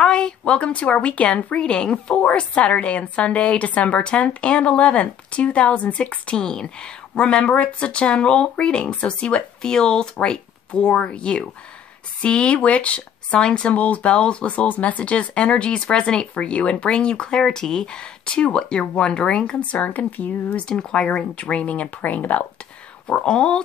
Hi, welcome to our weekend reading for Saturday and Sunday, December 10th and 11th, 2016. Remember, it's a general reading, so see what feels right for you. See which sign symbols, bells, whistles, messages, energies resonate for you and bring you clarity to what you're wondering, concerned, confused, inquiring, dreaming, and praying about. We're all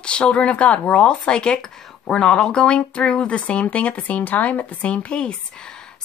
children of God. We're all psychic. We're not all going through the same thing at the same time, at the same pace.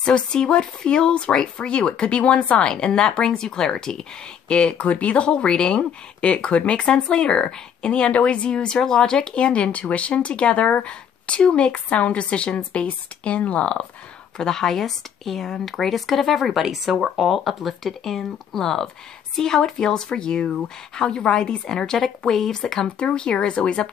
So see what feels right for you. It could be one sign, and that brings you clarity. It could be the whole reading. It could make sense later. In the end, always use your logic and intuition together to make sound decisions based in love for the highest and greatest good of everybody. So we're all uplifted in love. See how it feels for you. How you ride these energetic waves that come through here is always up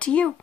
to you.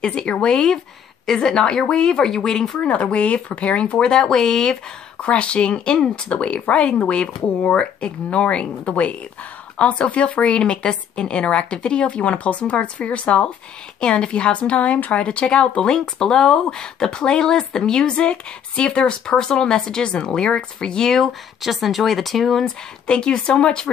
Is it your wave? Is it not your wave? Are you waiting for another wave, preparing for that wave, crashing into the wave, riding the wave, or ignoring the wave? Also, feel free to make this an interactive video if you want to pull some cards for yourself. And if you have some time, try to check out the links below, the playlist, the music, see if there's personal messages and lyrics for you. Just enjoy the tunes. Thank you so much for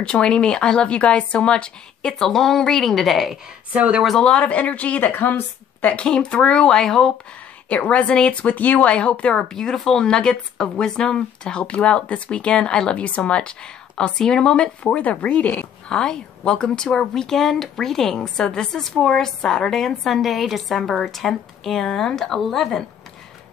joining me. I love you guys so much. It's a long reading today. So there was a lot of energy that comes that came through. I hope it resonates with you. I hope there are beautiful nuggets of wisdom to help you out this weekend. I love you so much. I'll see you in a moment for the reading. Hi, welcome to our weekend reading. So this is for Saturday and Sunday, December 10th and 11th.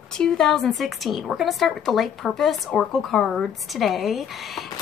2016. We're going to start with the Life Purpose Oracle cards today.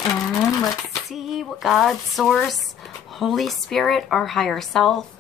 And let's see what God, Source, Holy Spirit, our higher self,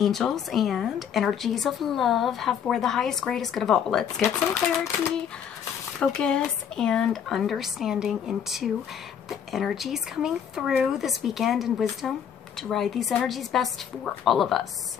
angels and energies of love have for the highest, greatest good of all. Let's get some clarity, focus, and understanding into the energies coming through this weekend and wisdom to ride these energies best for all of us.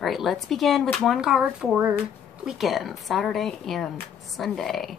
All right, let's begin with one card for weekend, Saturday and Sunday.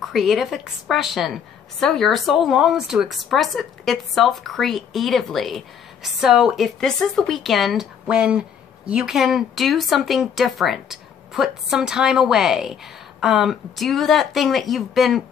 Creative expression so your soul longs to express it, itself creatively. So if this is the weekend when you can do something different, put some time away, um, do that thing that you've been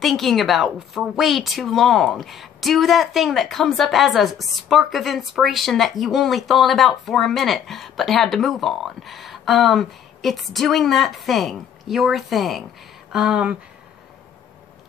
thinking about for way too long. Do that thing that comes up as a spark of inspiration that you only thought about for a minute but had to move on. Um, it's doing that thing, your thing. Um,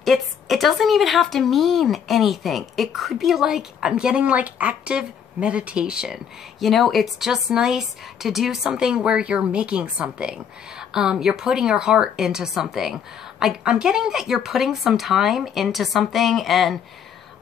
it's it doesn't even have to mean anything. It could be like I'm getting like active meditation. You know, it's just nice to do something where you're making something. Um, you're putting your heart into something. I, I'm getting that you're putting some time into something and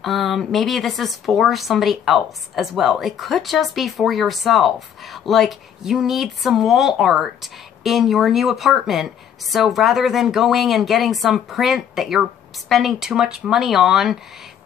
um, maybe this is for somebody else as well. It could just be for yourself. Like you need some wall art in your new apartment. So rather than going and getting some print that you're spending too much money on.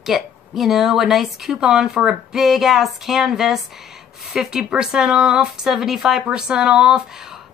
Get, you know, a nice coupon for a big ass canvas, 50% off, 75% off.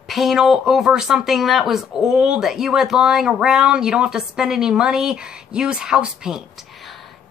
Paint over something that was old that you had lying around. You don't have to spend any money. Use house paint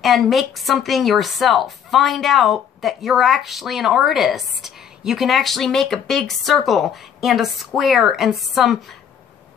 and make something yourself. Find out that you're actually an artist. You can actually make a big circle and a square and some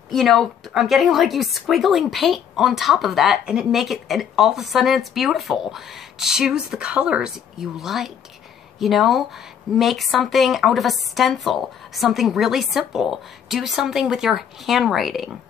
you know, I'm getting like you squiggling paint on top of that and it make it, and all of a sudden it's beautiful. Choose the colors you like, you know, make something out of a stencil, something really simple. Do something with your handwriting,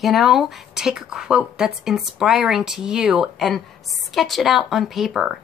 you know, take a quote that's inspiring to you and sketch it out on paper,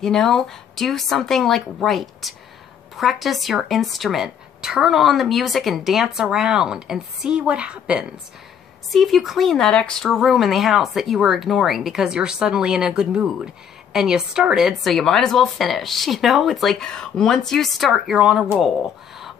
you know, do something like write, practice your instrument, turn on the music and dance around and see what happens. See if you clean that extra room in the house that you were ignoring because you're suddenly in a good mood. And you started, so you might as well finish. You know, it's like once you start, you're on a roll.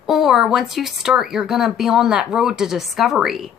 Or once you start, you're going to be on that road to discovery.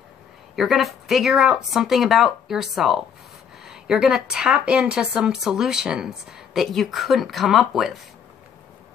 You're going to figure out something about yourself. You're going to tap into some solutions that you couldn't come up with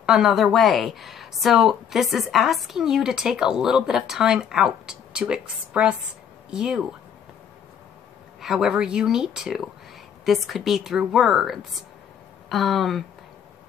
another way. So this is asking you to take a little bit of time out to express you however you need to. This could be through words. Um,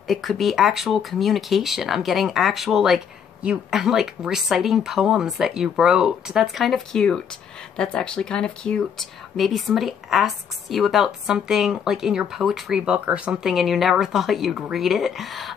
it could be actual communication. I'm getting actual like you and like reciting poems that you wrote. That's kind of cute. That's actually kind of cute. Maybe somebody asks you about something like in your poetry book or something and you never thought you'd read it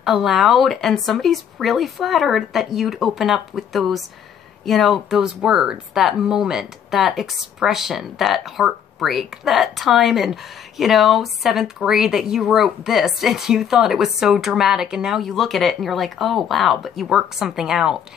aloud and somebody's really flattered that you'd open up with those, you know, those words, that moment, that expression, that that time in, you know, seventh grade that you wrote this and you thought it was so dramatic and now you look at it and you're like, oh wow, but you worked something out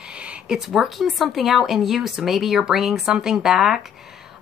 it's working something out in you. So maybe you're bringing something back,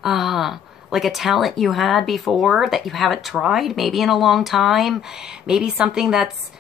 uh, like a talent you had before that you haven't tried, maybe in a long time, maybe something that's,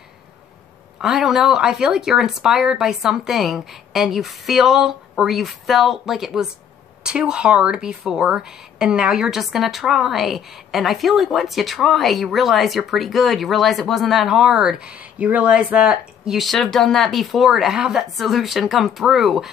I don't know. I feel like you're inspired by something and you feel or you felt like it was too hard before and now you're just to try. And I feel like once you try, you realize you're pretty good. You realize it wasn't that hard. You realize that you should have done that before to have that solution come through.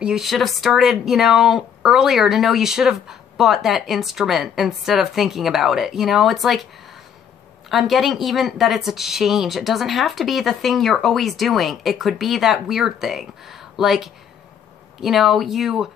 You should have started, you know, earlier to know you should have bought that instrument instead of thinking about it. You know, it's like, I'm getting even that it's a change. It doesn't have to be the thing you're always doing. It could be that weird thing. Like, you know, you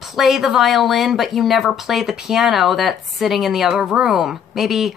play the violin, but you never play the piano that's sitting in the other room. Maybe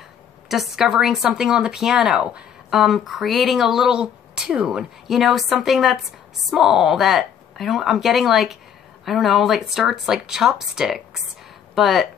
discovering something on the piano, um, creating a little tune, you know, something that's small that I don't, I'm getting like, I don't know, like starts like chopsticks, but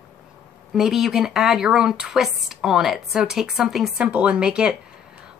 maybe you can add your own twist on it. So take something simple and make it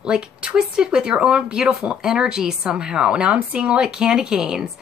like twisted with your own beautiful energy somehow. Now I'm seeing like candy canes.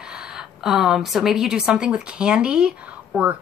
Um, so maybe you do something with candy or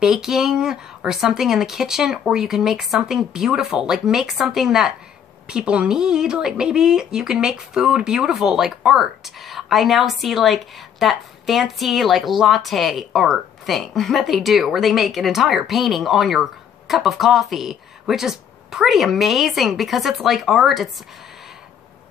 baking or something in the kitchen, or you can make something beautiful. Like make something that people need. Like maybe you can make food beautiful, like art. I now see like that fancy like latte art thing that they do where they make an entire painting on your cup of coffee, which is pretty amazing because it's like art. It's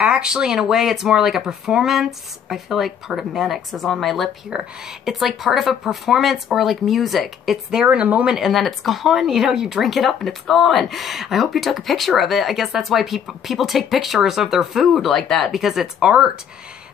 actually in a way it's more like a performance. I feel like part of Mannex is on my lip here. It's like part of a performance or like music. It's there in a moment and then it's gone. You know, you drink it up and it's gone. I hope you took a picture of it. I guess that's why people people take pictures of their food like that because it's art.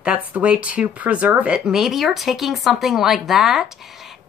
That's the way to preserve it. Maybe you're taking something like that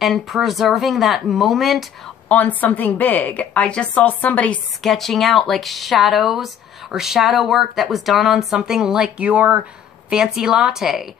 and preserving that moment on something big. I just saw somebody sketching out like shadows or shadow work that was done on something like your fancy latte.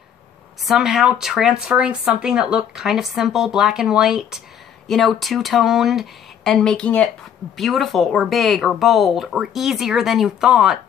Somehow transferring something that looked kind of simple, black and white, you know, two-toned, and making it beautiful or big or bold or easier than you thought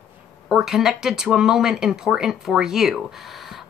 or connected to a moment important for you.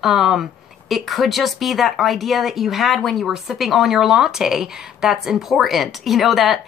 Um, it could just be that idea that you had when you were sipping on your latte that's important. You know, that,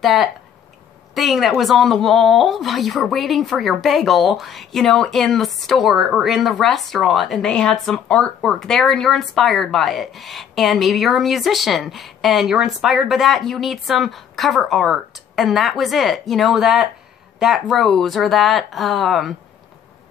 that thing that was on the wall while you were waiting for your bagel, you know, in the store or in the restaurant and they had some artwork there and you're inspired by it. And maybe you're a musician and you're inspired by that. You need some cover art and that was it. You know, that, that rose or that, um,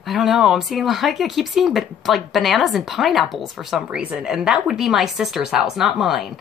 I don't know. I'm seeing like, I keep seeing but like bananas and pineapples for some reason. And that would be my sister's house, not mine.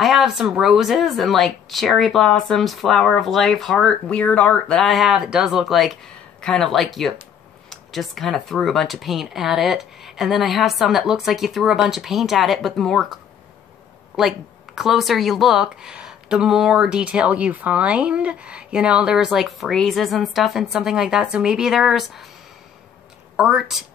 I have some roses and like cherry blossoms, flower of life, heart, weird art that I have. It does look like kind of like you just kind of threw a bunch of paint at it. And then I have some that looks like you threw a bunch of paint at it, but the more like closer you look, the more detail you find. You know, there's like phrases and stuff and something like that. So maybe there's art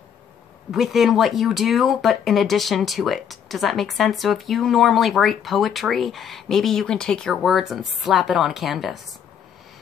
within what you do, but in addition to it. Does that make sense? So if you normally write poetry, maybe you can take your words and slap it on canvas.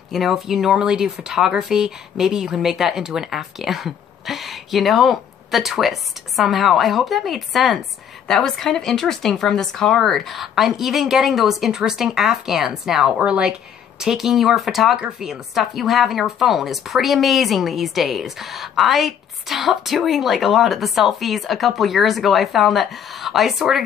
You know, if you normally do photography, maybe you can make that into an Afghan. you know, the twist somehow. I hope that made sense. That was kind of interesting from this card. I'm even getting those interesting Afghans now, or like taking your photography and the stuff you have in your phone is pretty amazing these days. I stopped doing like a lot of the selfies a couple years ago. I found that I sort of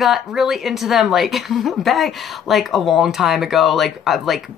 got really into them like back like a long time ago, like uh, like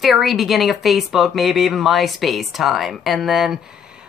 very beginning of Facebook, maybe even MySpace time. And then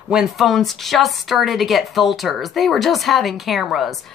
when phones just started to get filters, they were just having cameras.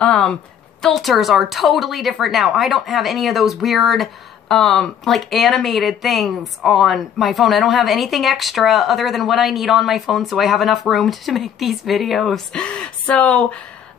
Um, filters are totally different now. I don't have any of those weird um, like animated things on my phone. I don't have anything extra other than what I need on my phone so I have enough room to make these videos. So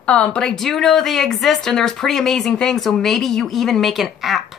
Um, but I do know they exist and there's pretty amazing things. So maybe you even make an app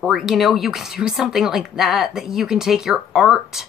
or, you know, you can do something like that, that you can take your art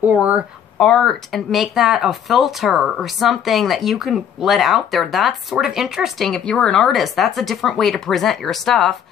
or art and make that a filter or something that you can let out there. That's sort of interesting. If you're an artist, that's a different way to present your stuff.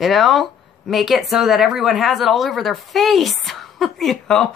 You know, make it so that everyone has it all over their face. you know,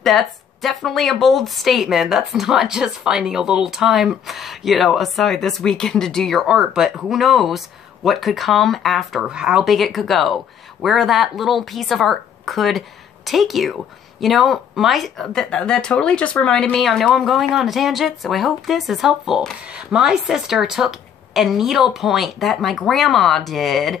that's definitely a bold statement. That's not just finding a little time, you know, aside this weekend to do your art, but who knows what could come after, how big it could go, where that little piece of art could take you. You know, my that, that totally just reminded me, I know I'm going on a tangent, so I hope this is helpful. My sister took a needle point that my grandma did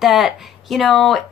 that, you know,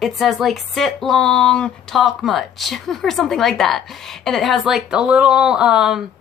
it says like sit long, talk much or something like that. And it has like the little, um,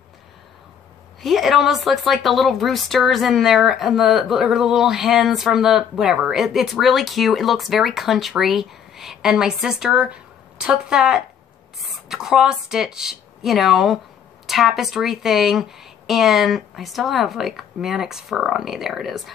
it almost looks like the little roosters in there and the, the, the little hens from the whatever. It, it's really cute. It looks very country. And my sister took that cross stitch, you know, tapestry thing and I still have like Mannex fur on me. There it is.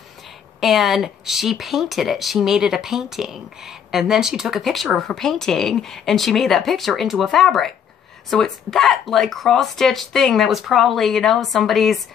And she painted it. She made it a painting. And then she took a picture of her painting and she made that picture into a fabric. So it's that like cross stitch thing that was probably, you know, somebody's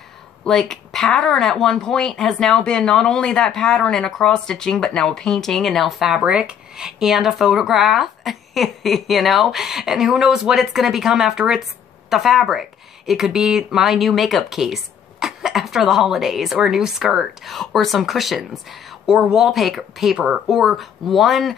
like pattern at one point has now been not only that pattern in a cross stitching, but now a painting and now fabric and a photograph, you know, and who knows what it's going to become after it's the fabric. It could be my new makeup case after the holidays or a new skirt or some cushions or wallpaper paper or one,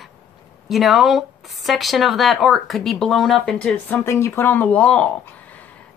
you know, section of that art could be blown up into something you put on the wall.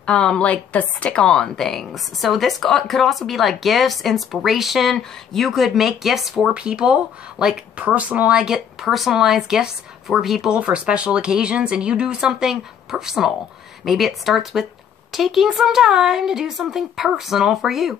Um, like the stick-on things. So this could also be like gifts, inspiration. You could make gifts for people, like personalize get personalized gifts for people for special occasions, and you do something personal. Maybe it starts with taking some time to do something personal for you.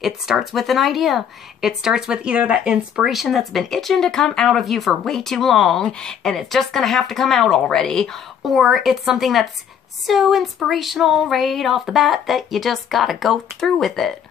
It starts with an idea. It starts with either that inspiration that's been itching to come out of you for way too long and it's just going to have to come out already, or it's something that's so inspirational right off the bat that you just got to go through with it.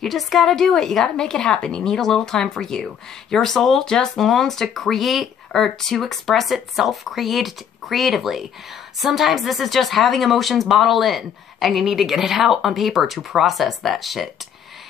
You just got to do it. You got to make it happen. You need a little time for you. Your soul just longs to create or to express itself creatively. Sometimes this is just having emotions bottled in and you need to get it out on paper to process that shit.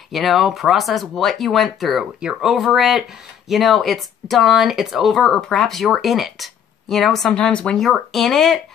You know, process what you went through. You're over it. You know, it's done. It's over or perhaps you're in it. You know, sometimes when you're in it,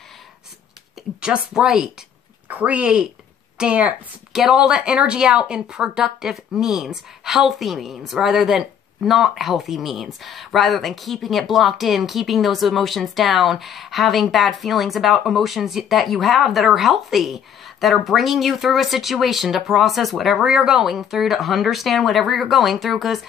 just write, create, dance, get all that energy out in productive means, healthy means, rather than not healthy means, rather than keeping it blocked in, keeping those emotions down, having bad feelings about emotions that you have that are healthy, that are bringing you through a situation to process whatever you're going through, to understand whatever you're going through, because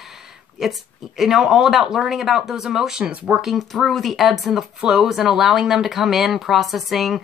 it's, you know, all about learning about those emotions, working through the ebbs and the flows and allowing them to come in, processing,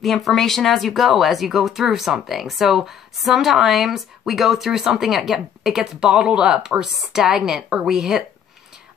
the information as you go, as you go through something. So sometimes we go through something that get it gets bottled up or stagnant or we hit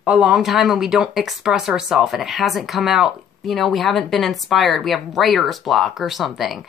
a long time and we don't express ourselves and it hasn't come out. You know, we haven't been inspired. We have writer's block or something.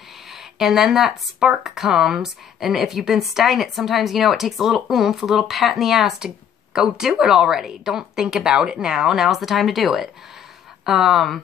And then that spark comes and if you've been stagnant, sometimes, you know, it takes a little oomph, a little pat in the ass to go do it already. Don't think about it now. Now's the time to do it. Um,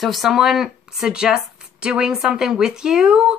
so if someone suggests doing something with you.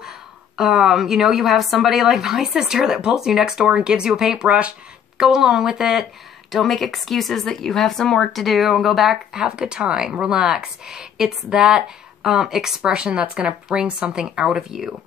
Um, you know, you have somebody like my sister that pulls you next door and gives you a paintbrush. Go along with it. Don't make excuses that you have some work to do and go back, have a good time, relax. It's that um, expression that's going to bring something out of you.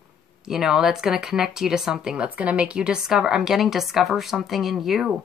You know, that's going to connect you to something. That's going to make you discover, I'm getting discover something in you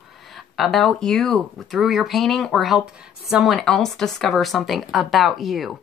about you through your painting or help someone else discover something about you.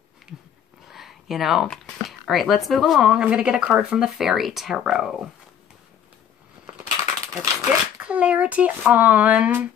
You know? All right, let's move along. I'm going to get a card from the Fairy Tarot. Let's get clarity on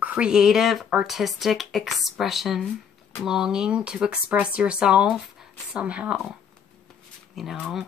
creative, artistic expression, longing to express yourself somehow, you know,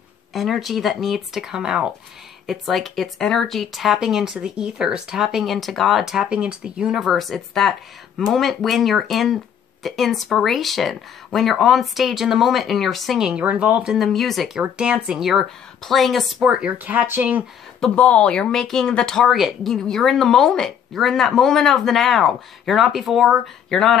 energy that needs to come out. It's like it's energy tapping into the ethers, tapping into God, tapping into the universe. It's that moment when you're in the inspiration. When you're on stage in the moment and you're singing, you're involved in the music, you're dancing, you're playing a sport, you're catching the ball, you're making the target. You, you're in the moment. You're in that moment of the now. You're not before, you're not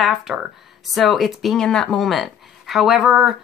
after. So it's being in that moment. However,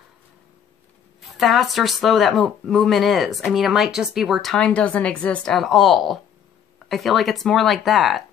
fast or slow that mo movement is. I mean, it might just be where time doesn't exist at all. I feel like it's more like that.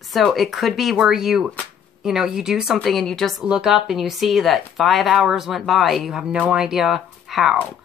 So it could be where you, you know, you do something and you just look up and you see that five hours went by. You have no idea how.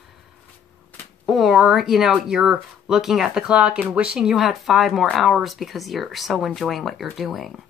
Or, you know, you're looking at the clock and wishing you had five more hours because you're so enjoying what you're doing.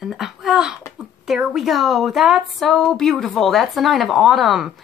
And, uh, well, there we go. That's so beautiful. That's the Nine of Autumn.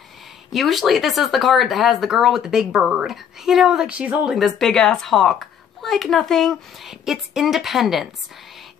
Usually this is the card that has the girl with the big bird. You know, like she's holding this big ass hawk. Like nothing. It's independence.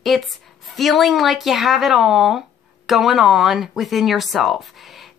It's feeling like you have it all going on within yourself.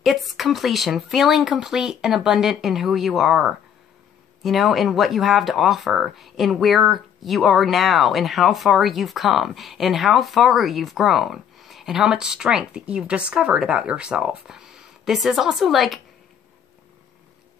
It's completion. Feeling complete and abundant in who you are. You know, in what you have to offer. In where you are now. In how far you've come. In how far you've grown and how much strength you've discovered about yourself. This is also like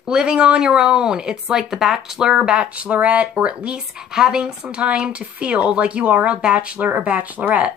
living on your own. It's like the bachelor, bachelorette, or at least having some time to feel like you are a bachelor or bachelorette.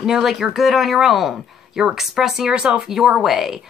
You know, like you're good on your own. You're expressing yourself your way.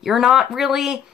You're not really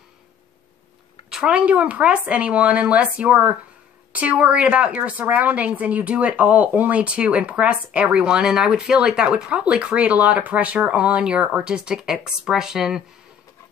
trying to impress anyone unless you're too worried about your surroundings and you do it all only to impress everyone. And I would feel like that would probably create a lot of pressure on your artistic expression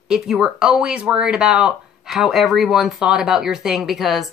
if you were always worried about how everyone thought about your thing because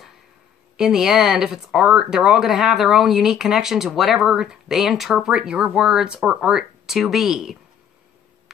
in the end, if it's art, they're all going to have their own unique connection to whatever they interpret your words or art to be.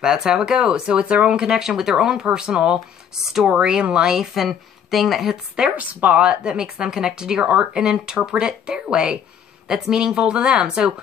That's how it goes. So it's their own connection with their own personal story and life and thing that hits their spot that makes them connected to your art and interpret it their way that's meaningful to them. So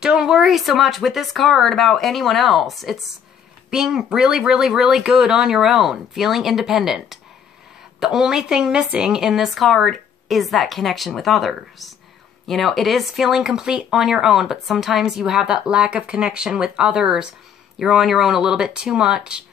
don't worry so much with this card about anyone else. It's being really, really, really good on your own, feeling independent. The only thing missing in this card is that connection with others. You know, it is feeling complete on your own, but sometimes you have that lack of connection with others. You're on your own a little bit too much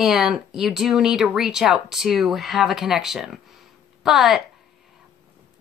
and you do need to reach out to have a connection. But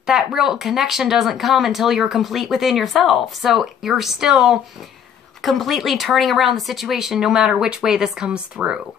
that real connection doesn't come until you're complete within yourself. So you're still completely turning around the situation no matter which way this comes through.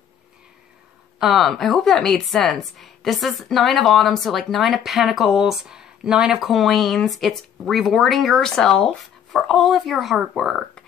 Um, I hope that made sense. This is Nine of Autumn, so like Nine of Pentacles, Nine of Coins. It's rewarding yourself for all of your hard work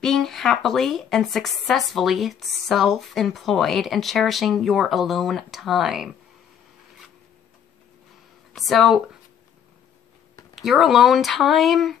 being happily and successfully self-employed and cherishing your alone time. So your alone time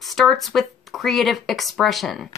starts with creative expression,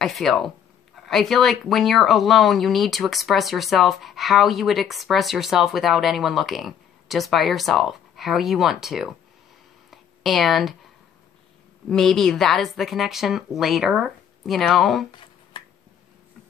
I feel. I feel like when you're alone, you need to express yourself how you would express yourself without anyone looking, just by yourself, how you want to. And maybe that is the connection later, you know,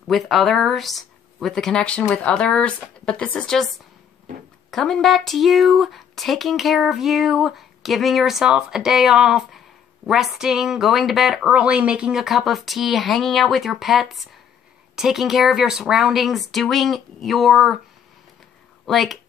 with others, with the connection with others. But this is just coming back to you, taking care of you, giving yourself a day off, resting, going to bed early, making a cup of tea, hanging out with your pets, taking care of your surroundings, doing your, like,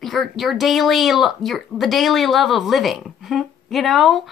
your, your daily, your, the daily love of living, you know?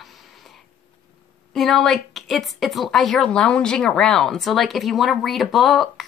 you know, like it's, it's, I hear lounging around. So like if you want to read a book,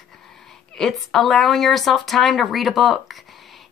it's allowing yourself time to read a book.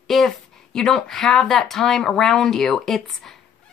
If you don't have that time around you, it's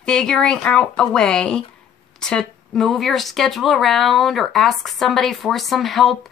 figuring out a way to move your schedule around or ask somebody for some help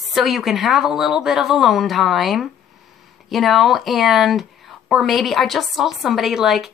so you can have a little bit of alone time, you know, and, or maybe I just saw somebody like,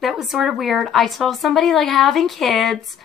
that was sort of weird. I saw somebody like having kids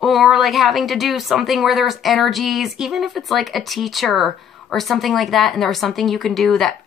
or like having to do something where there's energies, even if it's like a teacher or something like that, and there's something you can do that,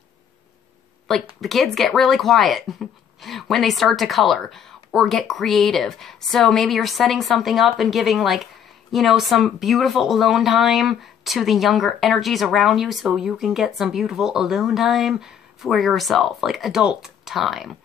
like, the kids get really quiet when they start to color or get creative. So maybe you're setting something up and giving, like, you know, some beautiful alone time to the younger energies around you so you can get some beautiful alone time for yourself, like adult time.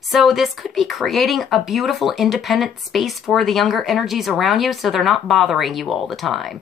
So this could be creating a beautiful independent space for the younger energies around you so they're not bothering you all the time.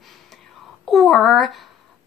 Or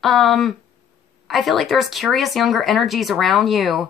um I feel like there's curious younger energies around you.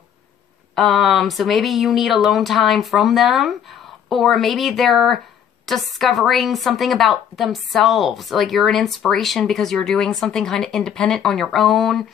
Um so maybe you need alone time from them or maybe they're discovering something about themselves. Like you're an inspiration because you're doing something kind of independent on your own.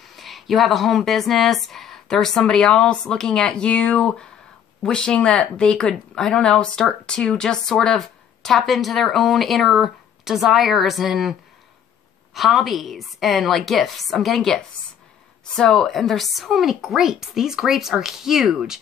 You have a home business. There's somebody else looking at you, wishing that they could, I don't know, start to just sort of tap into their own inner desires and hobbies and like gifts. I'm getting gifts. So, and there's so many grapes. These grapes are huge.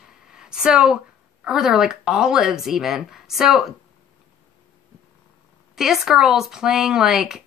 So, or they're like olives even. So this girl's playing like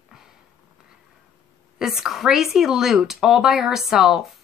this crazy lute all by herself.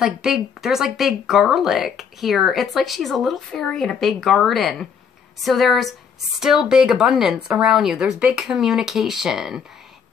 Like big, there's like big garlic here. It's like she's a little fairy in a big garden. So there's still big abundance around you. There's big communication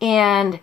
and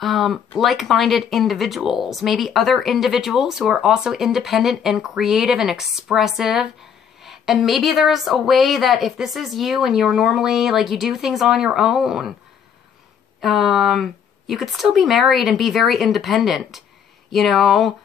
um, like-minded individuals, maybe other individuals who are also independent and creative and expressive. And maybe there's a way that if this is you and you're normally like you do things on your own, um, you could still be married and be very independent, you know.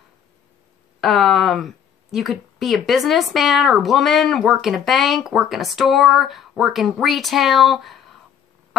Um, you could be a businessman or woman, work in a bank, work in a store, work in retail,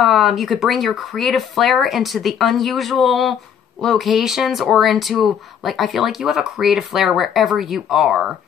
um, you could bring your creative flair into the unusual locations or into, like, I feel like you have a creative flair wherever you are.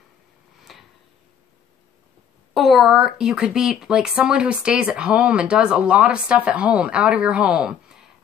Or you could be like someone who stays at home and does a lot of stuff at home, out of your home.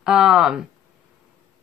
Um,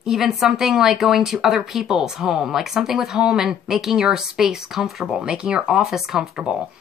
even something like going to other people's home, like something with home and making your space comfortable, making your office comfortable.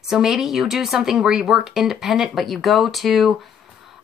So maybe you do something where you work independent, but you go to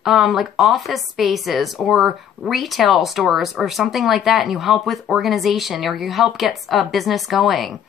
um, like office spaces or retail stores or something like that and you help with organization or you help get a business going.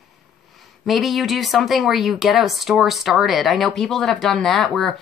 Maybe you do something where you get a store started. I know people that have done that where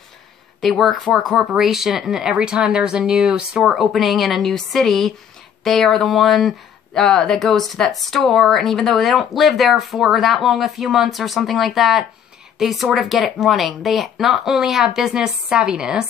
they work for a corporation and every time there's a new store opening in a new city, they are the one uh, that goes to that store. And even though they don't live there for that long, a few months or something like that, they sort of get it running. They not only have business savviness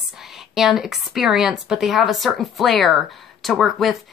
and experience, but they have a certain flair to work with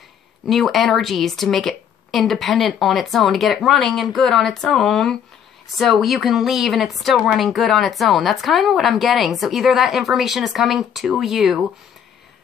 new energies to make it independent on its own, to get it running and good on its own. So you can leave and it's still running good on its own. That's kind of what I'm getting. So either that information is coming to you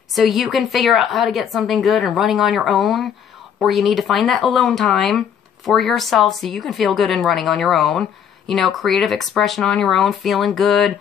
so you can figure out how to get something good and running on your own, or you need to find that alone time for yourself so you can feel good and running on your own. You know, creative expression on your own, feeling good,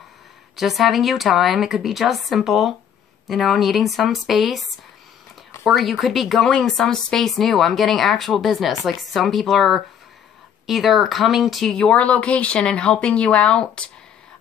just having you time. It could be just simple you know, needing some space. Or you could be going some space new. I'm getting actual business. Like some people are either coming to your location and helping you out.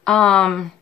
Um,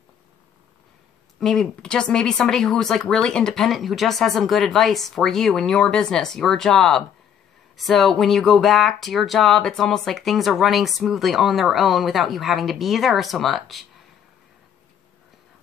maybe just maybe somebody who's like really independent who just has some good advice for you and your business, your job. So when you go back to your job, it's almost like things are running smoothly on their own without you having to be there so much.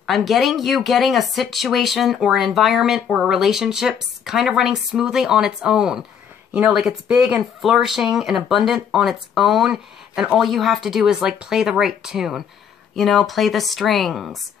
I'm getting you getting a situation or an environment or a relationships kind of running smoothly on its own. You know, like it's big and flourishing and abundant on its own. And all you have to do is like play the right tune. You know, play the strings.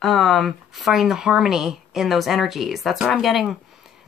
Um, find the harmony in those energies. That's what I'm getting.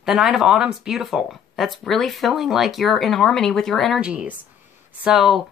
The Nine of Autumn's beautiful. That's really feeling like you're in harmony with your energies. So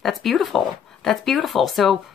that's beautiful. That's beautiful. So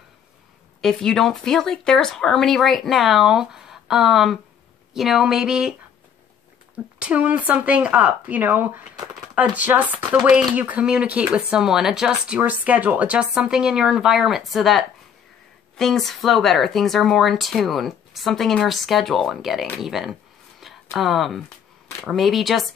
if you don't feel like there's harmony right now, um, you know, maybe tune something up, you know, adjust the way you communicate with someone, adjust your schedule, adjust something in your environment so that things flow better, things are more in tune, something in your schedule I'm getting even. Um, or maybe just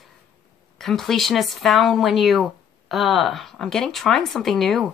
completion is found when you, uh, I'm getting trying something new,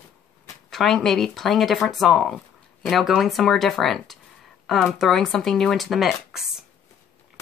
trying, maybe playing a different song you know, going somewhere different, um, throwing something new into the mix.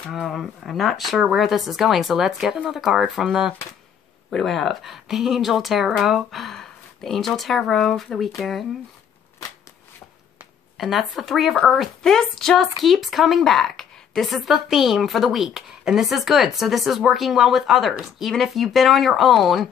Um, I'm not sure where this is going, so let's get another card from the, what do I have? The Angel Tarot. The Angel Tarot for the weekend. And that's the Three of Earth. This just keeps coming back. This is the theme for the week. And this is good. So this is working well with others. Even if you've been on your own,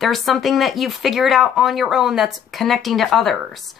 There's something that you've figured out on your own that's connecting to others.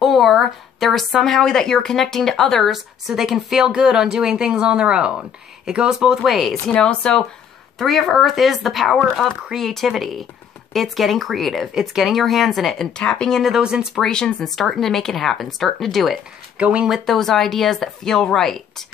Or there is somehow that you're connecting to others so they can feel good on doing things on their own. It goes both ways, you know? So Three of Earth is the power of creativity. It's getting creative. It's getting your hands in it and tapping into those inspirations and starting to make it happen, starting to do it. Going with those ideas that feel right,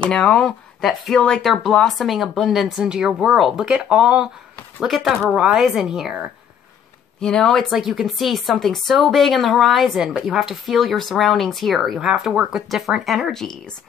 you know, that feel like they're blossoming abundance into your world. Look at all, look at the horizon here. You know, it's like you can see something so big in the horizon, but you have to feel your surroundings here. You have to work with different energies.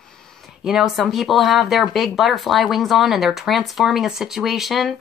You know, some people have their big butterfly wings on and they're transforming a situation.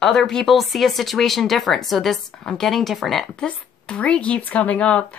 Other people see a situation different. So this, I'm getting different. This three keeps coming up.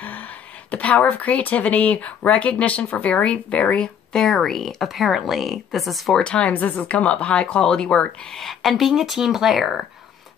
The power of creativity, recognition for very, very, very, apparently, this is four times this has come up, high quality work, and being a team player.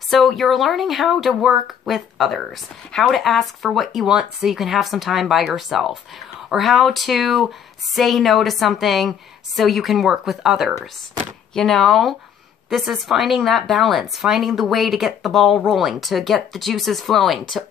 So you're learning how to work with others, how to ask for what you want so you can have some time by yourself, or how to say no to something so you can work with others. You know, this is finding that balance, finding the way to get the ball rolling, to get the juices flowing, to,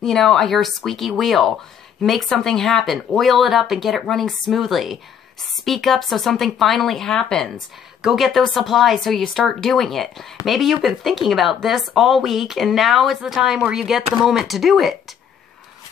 you know, uh, I hear squeaky wheel. Make something happen, oil it up and get it running smoothly. Speak up so something finally happens. Go get those supplies so you start doing it. Maybe you've been thinking about this all week and now is the time where you get the moment to do it.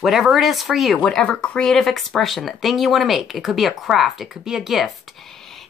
Whatever it is for you, whatever creative expression, that thing you want to make. It could be a craft. It could be a gift.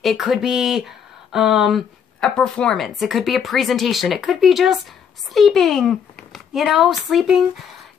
It could be um, a performance. It could be a presentation. It could be just sleeping, you know, sleeping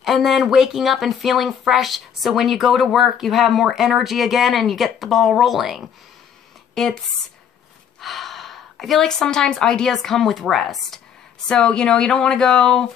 and then waking up and feeling fresh. So when you go to work, you have more energy again and you get the ball rolling. It's, I feel like sometimes ideas come with rest. So, you know, you don't want to go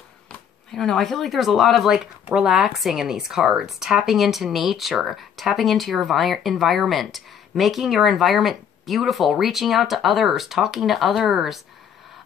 I don't know. I feel like there's a lot of like relaxing in these cards, tapping into nature, tapping into your environment, making your environment beautiful, reaching out to others, talking to others.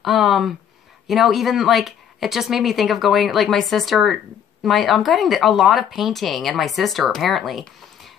Um, you know, even like it just made me think of going like my sister, my I'm getting a lot of painting and my sister apparently.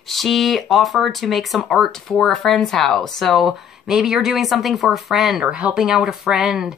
She offered to make some art for a friend's house. So maybe you're doing something for a friend or helping out a friend.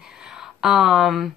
Um,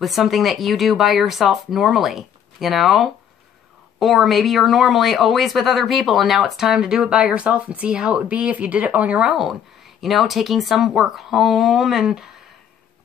with something that you do by yourself normally, you know? Or maybe you're normally always with other people and now it's time to do it by yourself and see how it would be if you did it on your own. You know, taking some work home and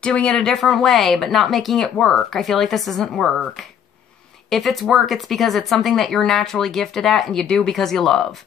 doing it a different way, but not making it work. I feel like this isn't work. If it's work, it's because it's something that you're naturally gifted at and you do because you love.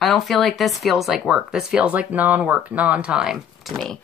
I don't feel like this feels like work. This feels like non-work, non-time to me.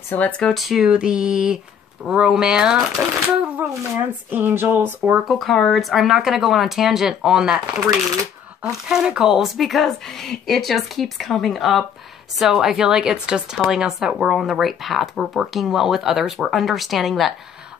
So let's go to the romance, the romance angels, oracle cards. I'm not going to go on a tangent on that three of pentacles because it just keeps coming up. So I feel like it's just telling us that we're on the right path. We're working well with others. We're understanding that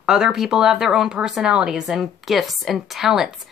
other people have their own personalities and gifts and talents.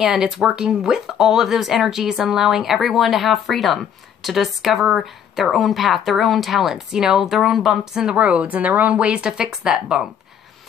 And it's working with all of those energies and allowing everyone to have freedom to discover their own path, their own talents, you know, their own bumps in the roads and their own ways to fix that bump.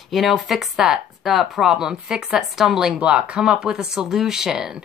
You know, fix that uh, problem, fix that stumbling block, come up with a solution.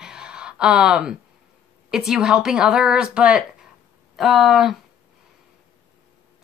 Um, it's you helping others, but uh,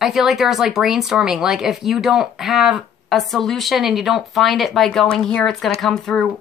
I feel like there's like brainstorming. Like if you don't have a solution and you don't find it by going here, it's going to come through,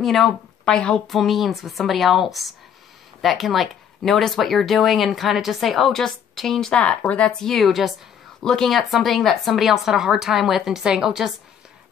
you know, by helpful means with somebody else that can like notice what you're doing and kind of just say, oh, just change that. Or that's you just looking at something that somebody else had a hard time with and saying, oh, just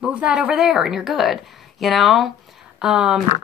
move that over there and you're good, you know? Um,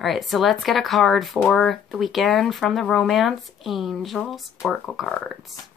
all right, so let's get a card for the weekend from the Romance Angels Oracle cards.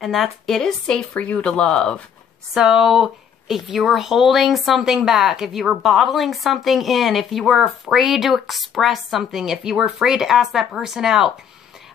And that's, it is safe for you to love. So if you were holding something back, if you were bottling something in, if you were afraid to express something, if you were afraid to ask that person out,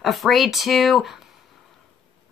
afraid to,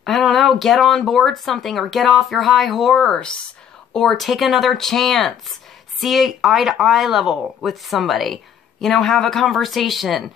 I don't know, get on board something or get off your high horse or take another chance, see eye to eye level with somebody, you know, have a conversation.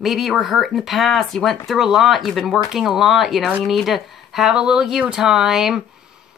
Maybe you were hurt in the past, you went through a lot, you've been working a lot, you know, you need to have a little you time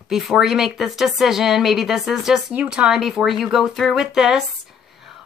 before you make this decision. Maybe this is just you time before you go through with this.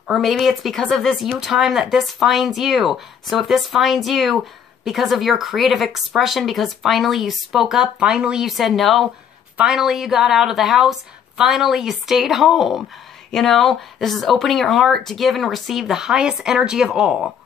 Or maybe it's because of this you time that this finds you. So if this finds you because of your creative expression, because finally you spoke up, finally you said no, Finally, you got out of the house. Finally, you stayed home. You know, this is opening your heart to give and receive the highest energy of all.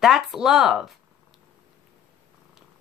That's love.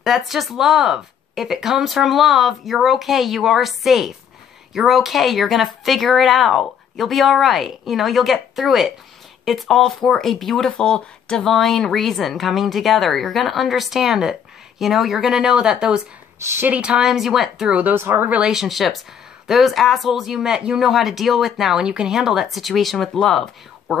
That's just love. If it comes from love, you're okay. You are safe. You're okay. You're going to figure it out. You'll be all right. You know, you'll get through it. It's all for a beautiful divine reason coming together. You're going to understand it. You know, you're going to know that those shitty times you went through, those hard relationships, those assholes you met, you know how to deal with now and you can handle that situation with love or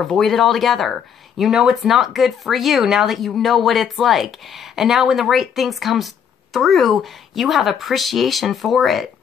avoid it altogether. You know it's not good for you now that you know what it's like. And now when the right things comes through, you have appreciation for it.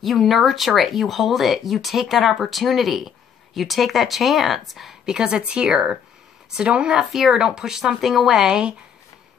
You nurture it, you hold it, you take that opportunity. You take that chance because it's here. So don't have fear, don't push something away.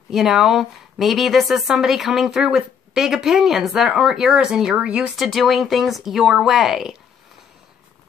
You know, maybe this is somebody coming through with big opinions that aren't yours and you're used to doing things your way.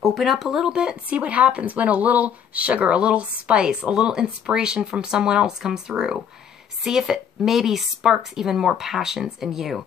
Open up a little bit, and see what happens when a little sugar, a little spice, a little inspiration from someone else comes through. See if it maybe sparks even more passions in you.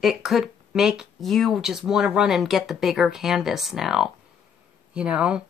It could make you just want to run and get the bigger canvas now, you know?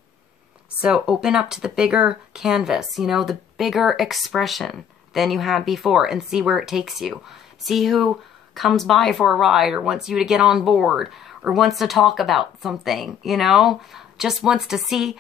So open up to the bigger canvas, you know, the bigger expression than you had before and see where it takes you. See who comes by for a ride or wants you to get on board or wants to talk about something, you know, just wants to see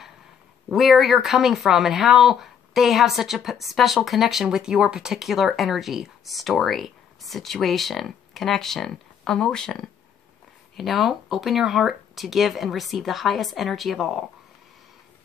where you're coming from and how they have such a special connection with your particular energy, story, situation, connection, emotion. You know, open your heart to give and receive the highest energy of all.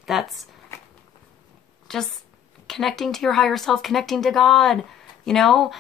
That's just connecting to your higher self, connecting to God, you know,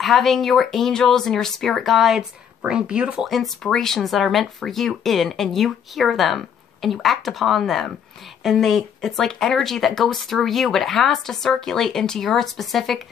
having your angels and your spirit guides bring beautiful inspirations that are meant for you in and you hear them and you act upon them. And they it's like energy that goes through you but it has to circulate into your specific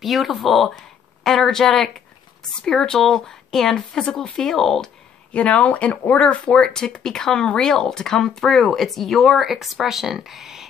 beautiful energetic spiritual and physical field you know in order for it to become real to come through. It's your expression.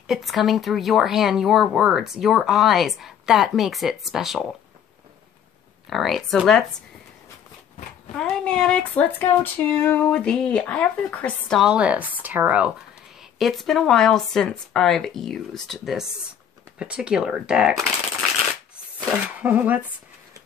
It's coming through your hand your words your eyes that makes it special. All right, so let's, all right, Mannex, let's go to the, I have the Crystallis Tarot. It's been a while since I've used this particular deck. So let's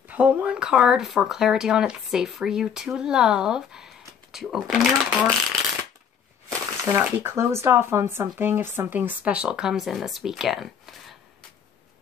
pull one card for clarity on it's safe for you to love, to open your heart, to not be closed off on something if something special comes in this weekend.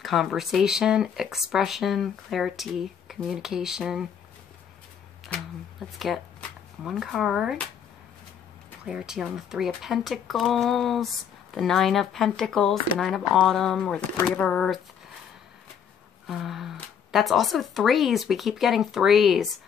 Conversation, expression, clarity, communication. Um, let's get one card. Clarity on the Three of Pentacles, the Nine of Pentacles, the Nine of Autumn, or the Three of Earth. Uh, that's also threes. We keep getting threes.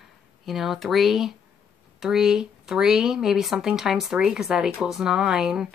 You know, three, three, three, maybe something times three because that equals nine.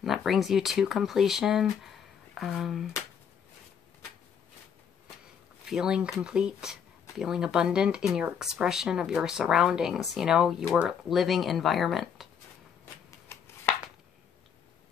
And that brings you to completion. Um, feeling complete feeling abundant in your expression of your surroundings, you know, your living environment.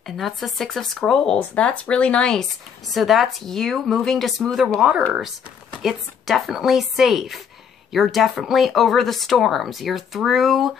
And that's the Six of Scrolls. That's really nice. So that's you moving to smoother waters. It's definitely safe. You're definitely over the storms. You're through,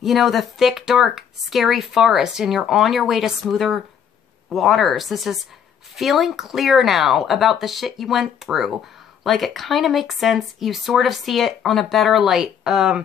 you know, the thick, dark, scary forest and you're on your way to smoother waters. This is feeling clear now about the shit you went through like it kind of makes sense. You sort of see it on a better light. Um,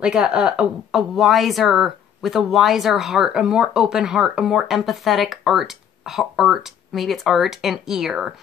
like a, a, a wiser, with a wiser heart, a more open heart, a more empathetic art, art, maybe it's art and ear.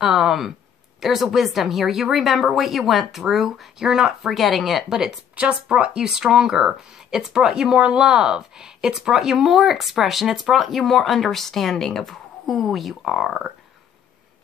Um, there's a wisdom here. You remember what you went through. You're not forgetting it, but it's just brought you stronger. It's brought you more love. It's brought you more expression. It's brought you more understanding of who you are.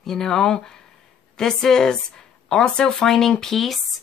You know, this is also finding peace,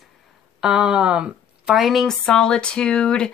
um, finding solitude,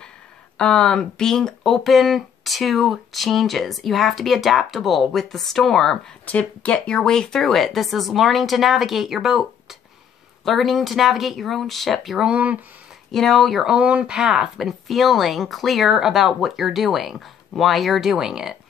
um, being open to changes. You have to be adaptable with the storm to get your way through it. This is learning to navigate your boat, learning to navigate your own ship, your own, you know, your own path, and feeling clear about what you're doing, why you're doing it.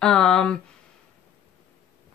Um,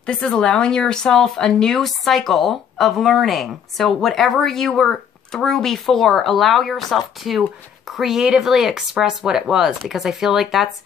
this is allowing yourself a new cycle of learning. So whatever you were through before, allow yourself to creatively express what it was because I feel like that's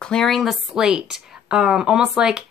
clearing the slate. Um, almost like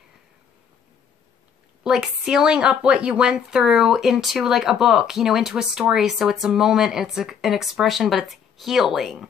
like sealing up what you went through into like a book, you know, into a story. So it's a moment, it's a, an expression, but it's healing.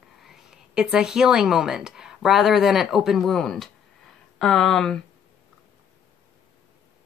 It's a healing moment rather than an open wound. Um,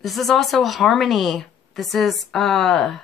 this is also harmony. This is, uh,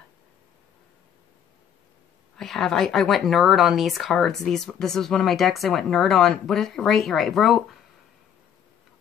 I have, I, I went nerd on these cards. These, this was one of my decks I went nerd on. What did I write here? I wrote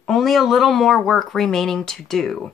only a little more work remaining to do.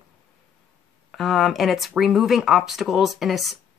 Um, and it's removing obstacles and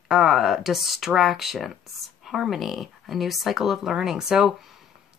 uh, distractions. Harmony, a new cycle of learning. So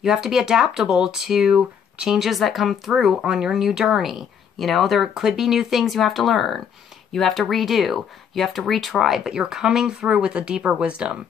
you have to be adaptable to changes that come through on your new journey. You know, there could be new things you have to learn. You have to redo. You have to retry, but you're coming through with a deeper wisdom.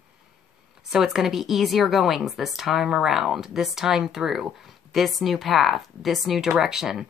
So it's going to be easier goings this time around, this time through, this new path, this new direction.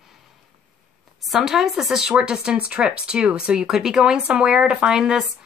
Sometimes this is short distance trips too. So you could be going somewhere to find this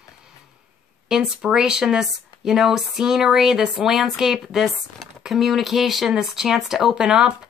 inspiration, this, you know, scenery, this landscape, this communication, this chance to open up.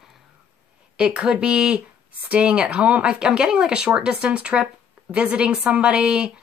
It could be staying at home. I, am getting like a short distance trip, visiting somebody,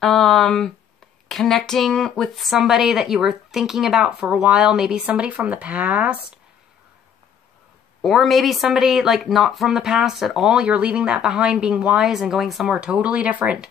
um, connecting with somebody that you were thinking about for a while, maybe somebody from the past. Or maybe somebody like not from the past at all. You're leaving that behind, being wise and going somewhere totally different.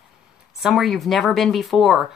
Somewhere you've never been before.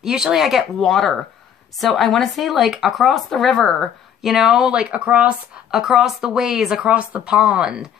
Usually I get water. So I want to say like across the river, you know, like across across the ways, across the pond.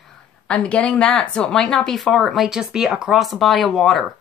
I'm getting that. So it might not be far. It might just be across a body of water.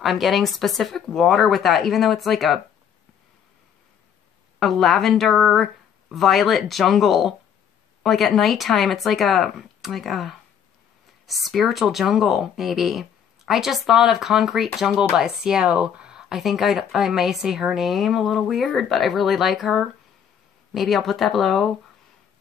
I'm getting specific water with that, even though it's like a, a lavender violet jungle. Like at nighttime, it's like a, like a spiritual jungle, maybe. I just thought of Concrete Jungle by Céu. I think I, I may say her name a little weird, but I really like her. Maybe I'll put that below.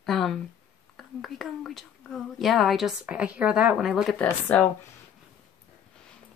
Um, Concrete, Concrete Yeah, I just, I hear that when I look at this. So,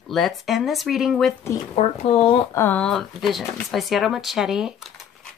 let's end this reading with the Oracle of Visions by Ciro Marchetti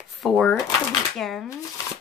for the weekend.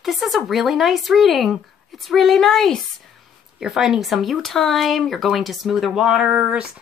This is a really nice reading. It's really nice. You're finding some you time. You're going to smoother waters.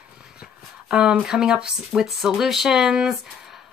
Um, coming up with solutions.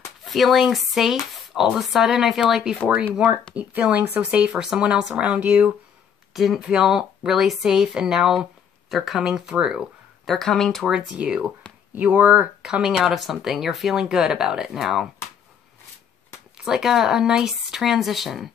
Feeling safe. All of a sudden, I feel like before you weren't feeling so safe or someone else around you didn't feel really safe and now they're coming through. They're coming towards you you're coming out of something. You're feeling good about it now. It's like a, a nice transition.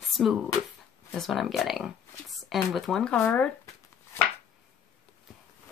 Smooth is what I'm getting. Let's end with one card.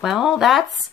Well, that's,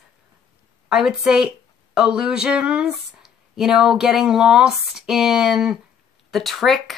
I would say, illusions, you know, getting lost in the trick.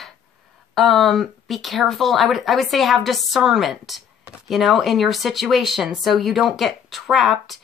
Um, be careful. I would, I would say have discernment, you know, in your situation so you don't get trapped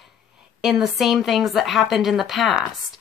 in the same things that happened in the past.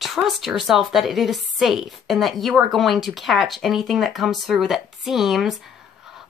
Trust yourself that it is safe and that you are going to catch anything that comes through that seems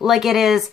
like it is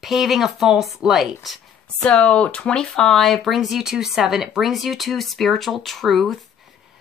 paving a false light. So 25 brings you to 7. It brings you to spiritual truth.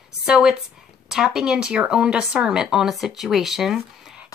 So it's tapping into your own discernment on a situation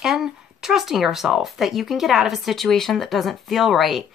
and trusting yourself that you can get out of a situation that doesn't feel right.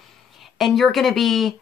And you're going to be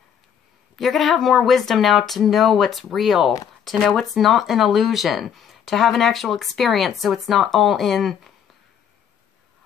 you're going to have more wisdom now to know what's real, to know what's not an illusion, to have an actual experience so it's not all in,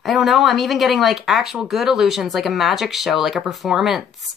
I don't know, I'm even getting like actual good illusions, like a magic show, like a performance,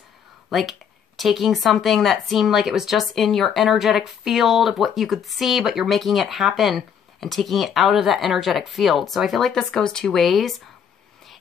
like taking something that seemed like it was just in your energetic field of what you could see, but you're making it happen and taking it out of that energetic field. So I feel like this goes two ways.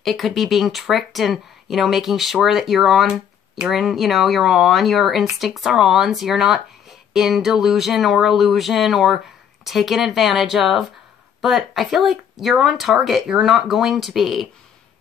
It could be being tricked and, you know, making sure that you're on you're in, you know, you're on, your instincts are on, so you're not in delusion or illusion or taken advantage of. But I feel like you're on target. You're not going to be.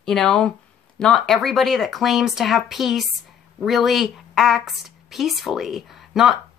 You know, not everybody that claims to have peace really acts peacefully. Not,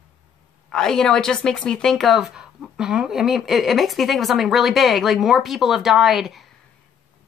you know, it just makes me think of, I mean, it, it makes me think of something really big. Like more people have died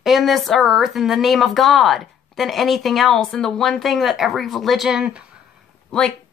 in this earth in the name of God than anything else. And the one thing that every religion, like,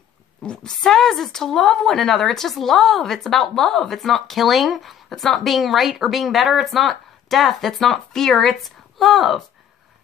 says is to love one another. It's just love. It's about love. It's not killing. It's not being right or being better. It's not death. It's not fear. It's love.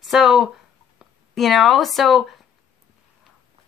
So, you know, so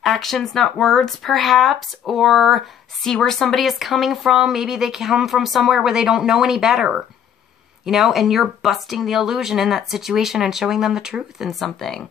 actions, not words, perhaps, or see where somebody is coming from. Maybe they come from somewhere where they don't know any better, you know, and you're busting the illusion in that situation and showing them the truth in something.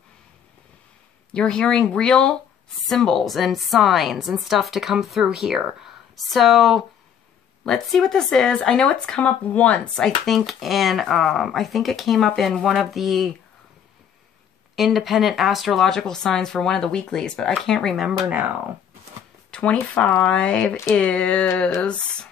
You're hearing real symbols and signs and stuff to come through here. So let's see what this is. I know it's come up once, I think in, um, I think it came up in one of the independent astrological signs for one of the weeklies, but I can't remember now. 25 is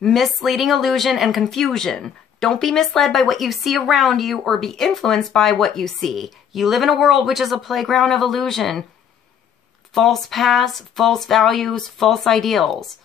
misleading illusion and confusion. Don't be misled by what you see around you or be influenced by what you see. You live in a world which is a playground of illusion. False paths, false values, false ideals.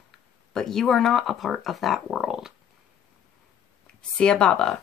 But you are not a part of that world. Sai Baba.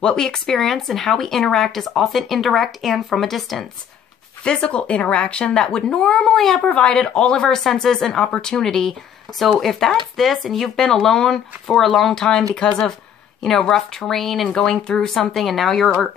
What we experience and how we interact is often indirect and from a distance. Physical interaction that would normally have provided all of our senses an opportunity. So if that's this and you've been alone for a long time because of, you know, rough terrain and going through something and now you're,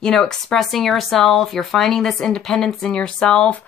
you know, expressing yourself, you're finding this independence in yourself,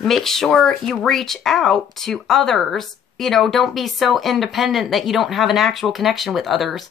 make sure you reach out to others. You know, don't be so independent that you don't have an actual connection with others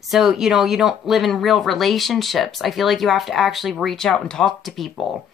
so, you know, you don't live in real relationships. I feel like you have to actually reach out and talk to people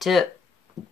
to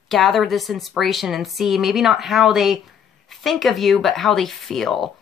gather this inspiration and see maybe not how they think of you, but how they feel.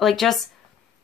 Like just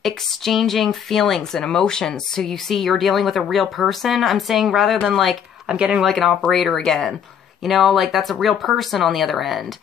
exchanging feelings and emotions. So you see you're dealing with a real person. I'm saying rather than like, I'm getting like an operator again. You know, like that's a real person on the other end.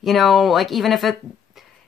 You know, like even if it,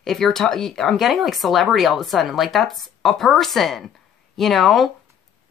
if you're, I'm getting like celebrity all of a sudden. Like that's a person you know,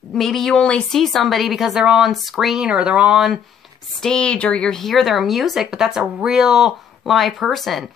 maybe you only see somebody because they're on screen or they're on stage or you hear their music, but that's a real live person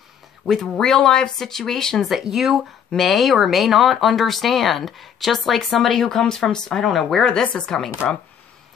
with real life situations that you may or may not understand. Just like somebody who comes from, I don't know where this is coming from,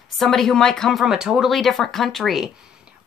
somebody who might come from a totally different country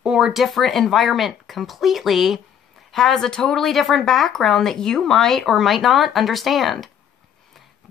or different environment completely has a totally different background that you might or might not understand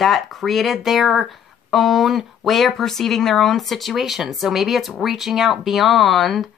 that created their own way of perceiving their own situation. So maybe it's reaching out beyond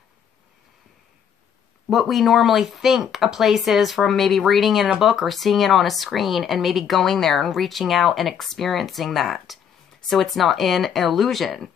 what we normally think a place is from maybe reading in a book or seeing it on a screen and maybe going there and reaching out and experiencing that. So it's not in an illusion.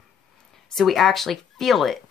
So we actually feel it.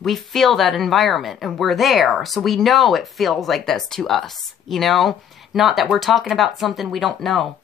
We feel that environment and we're there. So we know it feels like this to us, you know? Not that we're talking about something we don't know.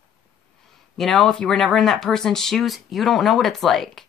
You know, if you were never in that person's shoes, you don't know what it's like.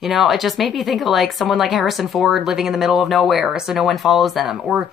You know, it just made me think of like someone like Harrison Ford living in the middle of nowhere so no one follows them. Or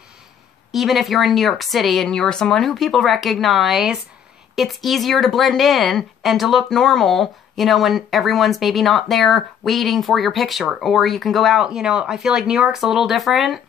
even if you're in New York City and you're someone who people recognize, it's easier to blend in and to look normal, you know, when everyone's maybe not there waiting for your picture. Or you can go out, you know, I feel like New York's a little different.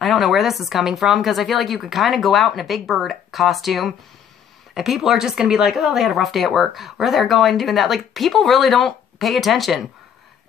I don't know where this is coming from because I feel like you could kind of go out in a Big Bird costume and people are just going to be like, oh, they had a rough day at work, or they're going doing that. Like, people really don't pay attention.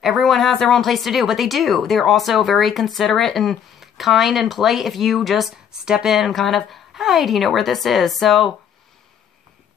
Everyone has their own place to do, but they do. They're also very considerate and kind and polite if you just step in and kind of, hi, do you know where this is? So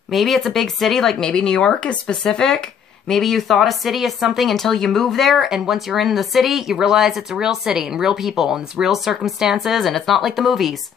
maybe it's a big city, like maybe New York is specific. Maybe you thought a city is something until you move there, and once you're in the city, you realize it's a real city and real people and it's real circumstances, and it's not like the movies.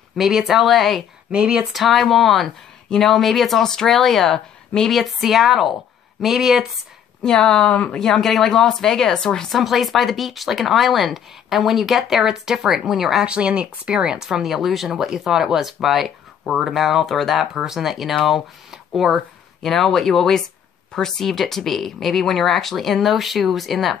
Maybe it's LA. Maybe it's Taiwan. You know, maybe it's Australia. Maybe it's Seattle. Maybe it's, um, yeah, I'm getting like Las Vegas or someplace by the beach, like an island. And when you get there, it's different when you're actually in the experience from the illusion of what you thought it was by word of mouth or that person that you know, or, you know, what you always perceived it to be. Maybe when you're actually in those shoes, in that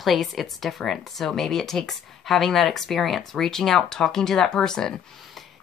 place, it's different. So maybe it takes having that experience, reaching out, talking to that person,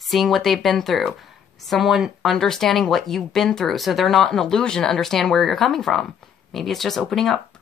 seeing what they've been through, someone understanding what you've been through so they're not an illusion to understand where you're coming from. Maybe it's just opening up.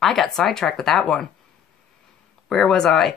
I got sidetracked with that one. Where was I?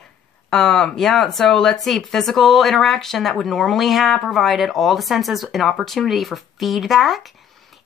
Um, yeah, so let's see. Physical interaction that would normally have provided all the senses an opportunity for feedback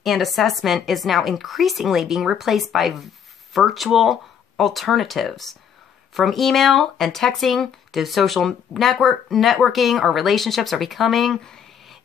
and assessment is now increasingly being replaced by virtual alternatives. From email and texting to social network networking, our relationships are becoming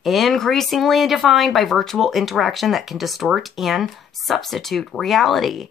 increasingly defined by virtual interaction that can distort and substitute reality.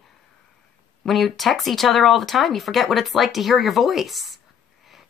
When you text each other all the time, you forget what it's like to hear your voice.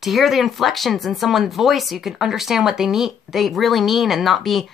To hear the inflections in someone's voice so you can understand what they need they really mean and not be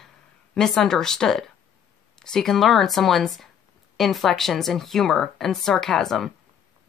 misunderstood. So you can learn someone's inflections and humor and sarcasm,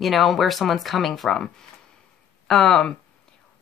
you know, where someone's coming from. Um,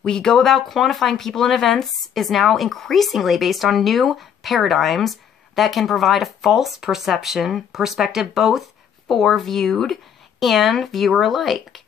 we go about quantifying people and events is now increasingly based on new paradigms that can provide a false perception perspective both for viewed and viewer alike.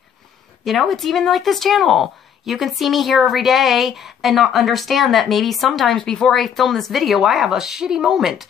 You know, it's even like this channel. You can see me here every day and not understand that maybe sometimes before I film this video, I have a shitty moment.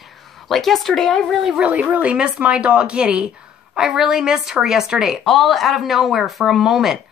Like yesterday, I really, really, really missed my dog Kitty. I really missed her yesterday, all out of nowhere for a moment.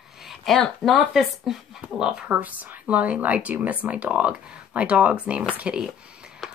And not this, I love her. I, I do miss my dog. My dog's name was Kitty.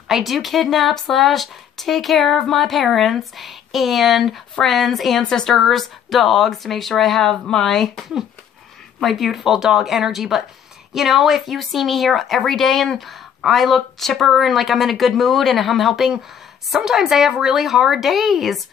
I do kidnap slash take care of my parents and friends, ancestors, dogs to make sure I have my my beautiful dog energy. But you know, if you see me here every day and I look chipper and like I'm in a good mood and I'm helping, sometimes I have really hard days.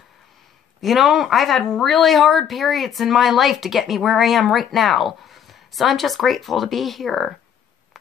You know, I've had really hard periods in my life to get me where I am right now. So I'm just grateful to be here,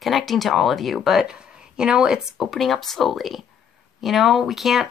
connecting to all of you. But, you know, it's opening up slowly. You know, we can't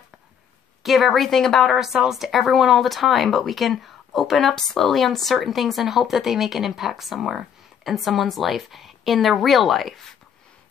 give everything about ourselves to everyone all the time, but we can open up slowly on certain things and hope that they make an impact somewhere in someone's life, in their real life,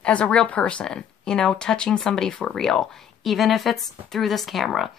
as a real person, you know, touching somebody for real, even if it's through this camera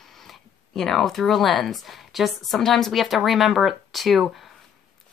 you know, through a lens. Just sometimes we have to remember to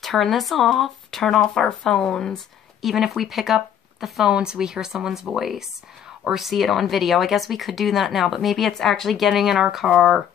turn this off, turn off our phones, even if we pick up the phone so we hear someone's voice or see it on video. I guess we could do that now, but maybe it's actually getting in our car,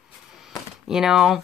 you know,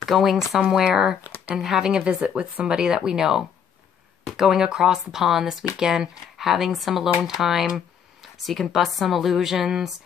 going somewhere and having a visit with somebody that we know. Going across the pond this weekend, having some alone time so you can bust some illusions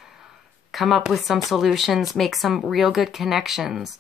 come up with some solutions, make some real good connections.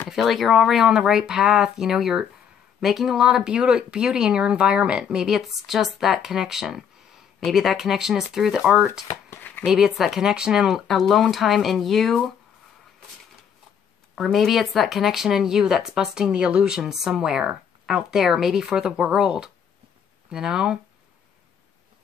I feel like you're already on the right path. You know, you're making a lot of beauty, beauty in your environment. Maybe it's just that connection. Maybe that connection is through the art. Maybe it's that connection in alone time in you. Or maybe it's that connection in you that's busting the illusion somewhere out there, maybe for the world. You know?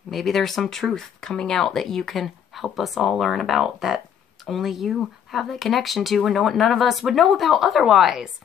Maybe there's some truth coming out that you can help us all learn about that only you have that connection to and no, none of us would know about otherwise.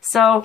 So,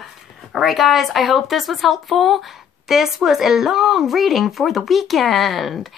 all right, guys, I hope this was helpful. This was a long reading for the weekend.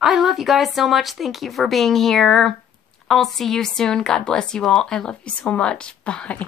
I love you guys so much. Thank you for being here. I'll see you soon. God bless you all. I love you so much. Bye.